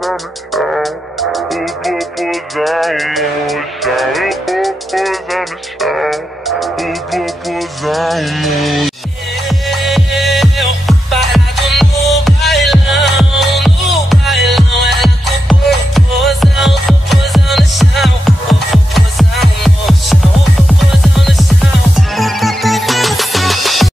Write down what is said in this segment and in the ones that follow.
Parado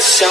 coração.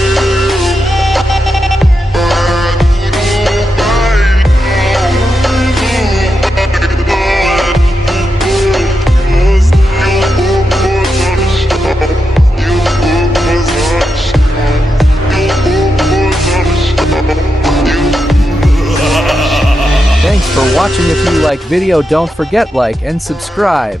Thanks for watching. If you like video, don't forget like and subscribe.